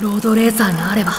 ロードレーサーがあればきっ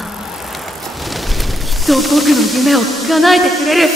と僕の夢を叶えてくれる。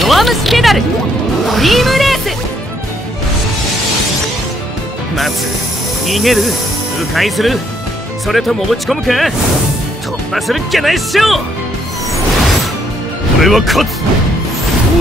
弱虫ペダルドリームレース。まず逃げる。迂回する。それとも持ち込むか。突破するっきゃないっしょ俺は勝つ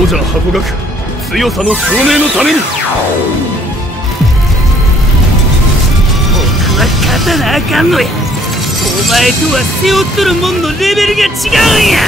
王者箱学強さの証明のために。僕は勝たなあかんのや。お前とは背負っとるもんのレベルが違うんや。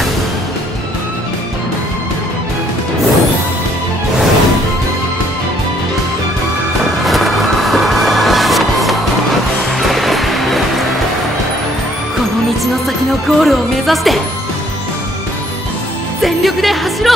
この道の先のゴールを目指して全力で走ろう。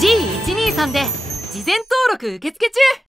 G123 で事前登録受付中。